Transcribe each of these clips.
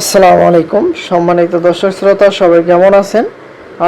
আসসালামু আলাইকুম। সম্মানিত দর্শক শ্রোতা, সবাই কেমন আছেন?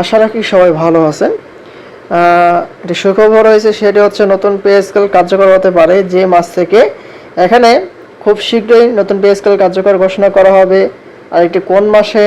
আশা রাখি সবাই ভালো আছেন। একটি সুখবর রয়েছে, সেটি হচ্ছে নতুন পে স্কেল কার্যকর হতে পারে যে মাস থেকে। এখানে খুব শীঘ্রই নতুন পে স্কেল কার্যকর ঘোষণা করা হবে। আর একটি কোন মাসে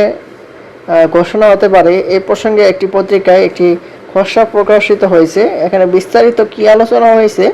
ঘোষণা হতে পারে এই প্রসঙ্গে একটি পত্রিকায় একটি খসড়া প্রকাশিত হয়েছে। এখানে বিস্তারিত কি আলোচনা হয়েছে,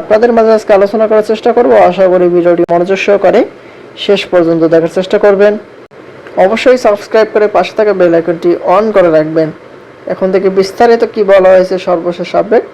আপনাদের মাঝে আজকে আলোচনা করার চেষ্টা করব। আশা করি ভিডিওটি মনোযোগ সহকারে শেষ পর্যন্ত দেখার চেষ্টা করবেন। অবশ্যই সাবস্ক্রাইব করে পাশে থাকা বেল আইকনটি অন করে রাখবেন। এখন থেকে বিস্তারিত কি বলা হয়েছে সর্বশেষ আপডেট?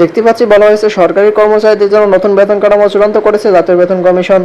দেখতে পাচ্ছি বলা হয়েছে, সরকারি কর্মচারীদের জন্য নতুন বেতন কাঠামো চূড়ান্ত করেছে জাতীয় বেতন কমিশন।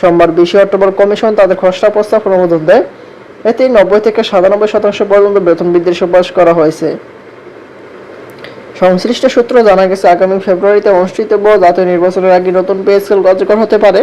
সোমবার বিশে অক্টোবর কমিশন তাদের খসড়া প্রস্তাব অনুমোদন দেয়। এতে নব্বই থেকে সাতানব্বই শতাংশ পর্যন্ত বেতন বৃদ্ধির সুপারিশ করা হয়েছে। সংশ্লিষ্ট সূত্র জানা গেছে, আগামী ফেব্রুয়ারিতে অনুষ্ঠিতব্য জাতীয় নির্বাচনের আগে নতুন পে স্কেল কার্যকর হতে পারে।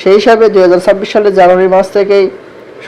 সেই হিসাবে দুই হাজার ছাব্বিশ সালের জানুয়ারি মাস থেকেই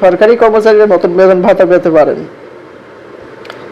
সরকারি কর্মচারীরা নতুন বেতন ভাতা পেতে পারেন।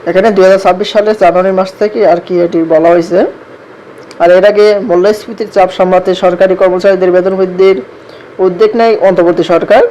এখানে দুই হাজার ছাব্বিশ সালের জানুয়ারি মাস থেকে আর কি এটি বলা হয়েছে। আর এর আগে মূল্যস্ফীতির চাপ সামলাতে সরকারি কর্মচারীদের বেতন বৃদ্ধির উদ্যোগ নেয় অন্তর্বর্তী সরকার।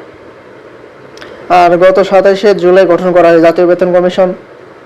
আর গত সাতাশে জুলাই গঠন করা হয় জাতীয় বেতন কমিশন,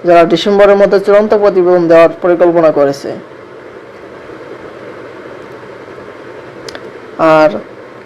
যারা ডিসেম্বরের মধ্যে চূড়ান্ত প্রতিবেদন দেওয়ার পরিকল্পনা করেছে। আর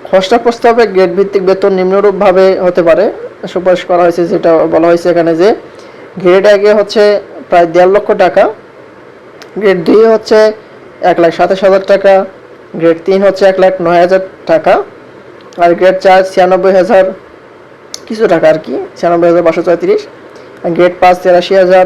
খসড়া প্রস্তাবে গ্রেড ভিত্তিক বেতন নিম্নরূপভাবে হতে পারে। সুপারিশ করা হয়েছে, যেটা বলা হয়েছে এখানে যে গ্রেড একে হচ্ছে প্রায় দেড় লক্ষ টাকা গ্রেড দুই হচ্ছে এক লাখ সাতাশ হাজার টাকা গ্রেড তিন হচ্ছে এক লাখ নয় হাজার টাকা, আর গ্রেড চার ছিয়ানব্বই হাজার, কিছু টাকা আর কি, ছিয়ানব্বই হাজার পাঁচশো ছয়ত্রিশ গ্রেড পাঁচ তিরাশি হাজার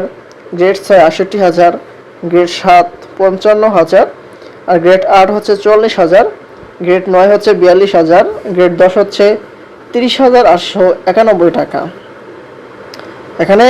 গ্রেড ছয় আষট্টি হাজার গ্রেড সাত পঞ্চান্ন হাজার, আর গ্রেড আট হচ্ছে চল্লিশ হাজার গ্রেড নয় হচ্ছে বিয়াল্লিশ হাজার গ্রেড দশ হচ্ছে তিরিশ হাজার আটশো একানব্বই টাকা। এখানে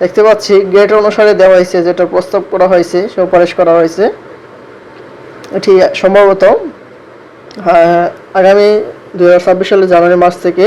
দেখতে পাচ্ছি গ্রেড অনুসারে দেওয়া হয়েছে যেটা প্রস্তাব করা হয়েছে সুপারিশ করা হয়েছে। এটি সম্ভবত আহ, আগামী দু হাজার ছাব্বিশ সালের জানুয়ারি মাস থেকে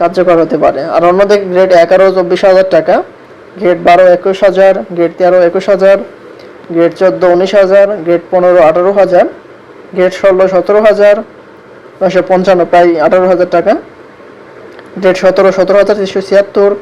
কার্যকর হতে পারে। আর অন্যদিকে গ্রেড এগারো চব্বিশ হাজার টাকা গ্রেড বারো একুশ হাজার গ্রেড তেরো একুশ হাজার গ্রেড চোদ্দ উনিশ হাজার গ্রেড পনেরো আঠারো হাজার গ্রেড ষোলো সতেরো হাজার নশো পঞ্চান্ন, প্রায় আঠারো হাজার টাকা। গ্রেড সতেরো সতেরো হাজার, তিনশো ছিয়াত্তর।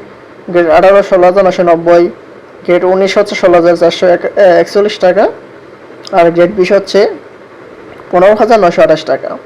গ্রেড আঠারো ষোলো হাজার নশো নব্বই। গ্রেড উনিশ হচ্ছে ষোলো হাজার, চারশো এক- একচল্লিশ টাকা। আর গ্রেড বিশ হচ্ছে পনেরো হাজার নশো আঠাশ টাকা।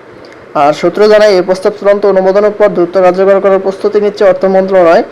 আর সূত্র জানায়, এই প্রস্তাব চূড়ান্ত অনুমোদনের পর দ্রুত কার্যকর করার প্রস্তুতি নিচ্ছে অর্থ মন্ত্রণালয়,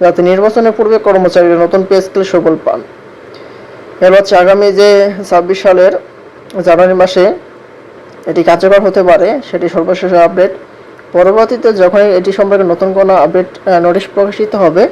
যাতে নির্বাচনের পূর্বে কর্মচারীরা নতুন পে স্কেল সুফল পান। এবার হচ্ছে আগামী যে ছাব্বিশ সালের জানুয়ারি মাসে এটি কার্যকর হতে পারে, সেটি সর্বশেষ আপডেট। পরবর্তীতে যখন এটি সম্পর্কে নতুন কোনো আপডেট নোটিশ প্রকাশিত হবে,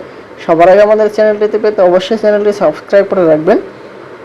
সবার আগে আমাদের চ্যানেলটিতে পেতে অবশ্যই চ্যানেলটি সাবস্ক্রাইব করে রাখবেন।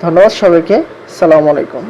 ধন্যবাদ সবাইকে। সালামু আলাইকুম।